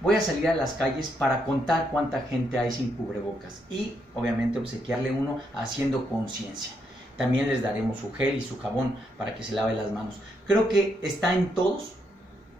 voy a salir a las calles para contar cuánta gente hay sin cubrebocas y obviamente obsequiarle uno haciendo conciencia. También les daremos su gel y su jabón para que se lave las manos. Creo que está en todos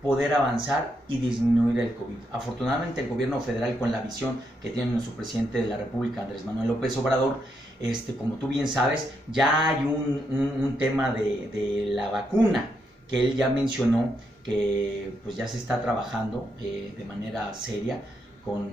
poder avanzar y disminuir el COVID. Afortunadamente el gobierno federal con la visión que tiene nuestro presidente de la República, Andrés Manuel López Obrador, este, como tú bien sabes, ya hay un, tema de, la vacuna que él ya mencionó que pues ya se está trabajando eh, de manera seria con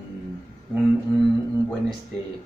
un, buen este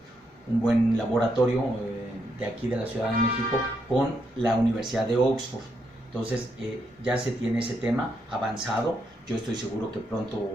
un buen laboratorio eh, de aquí de la Ciudad de México con la Universidad de Oxford. Entonces eh, ya se tiene ese tema avanzado, yo estoy seguro que pronto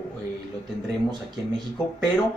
lo tendremos aquí en México, pero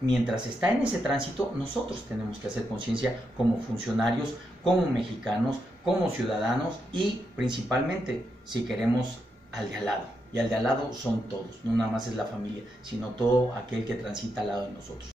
mientras está en ese tránsito, nosotros tenemos que hacer conciencia como funcionarios, como mexicanos, como ciudadanos y principalmente si queremos al de al lado. Y al de al lado son todos, no nada más es la familia, sino todo aquel que transita al lado de nosotros.